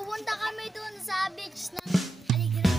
Pupunta kami dun sa beach ng Alegria.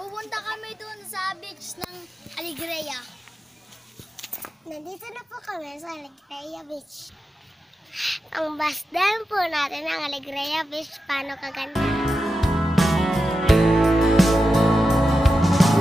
Pupunta kami dun sa beach ng Alegria. Nandito na po kami sa Alegria Beach. Ang bus dam po natin ang Alegria Beach. Paano kaganda?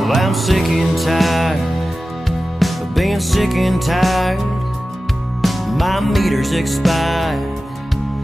Well, I'm sick and tired being sick and tired. My meter's expired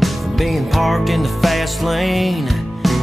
from being parked in the fast lane.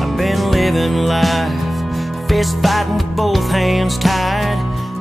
I've been living life, fist fighting with both hands tied,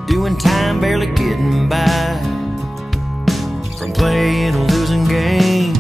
doing time, barely getting by from playing a losing game.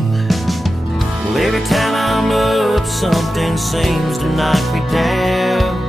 Well, every time I'm up, something seems to knock me down.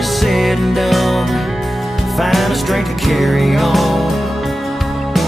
Is said and done, find the strength to carry on.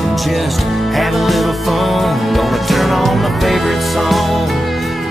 And just have a little fun. Gonna turn on my favorite song.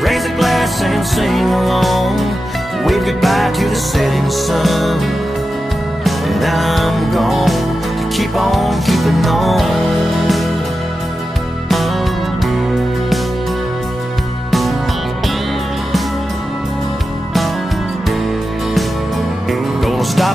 Raise a glass and sing along. Wave goodbye to the setting sun.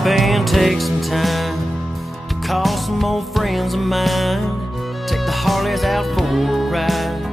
And take some time to call some old friends of mine. Take the Harleys out for a ride.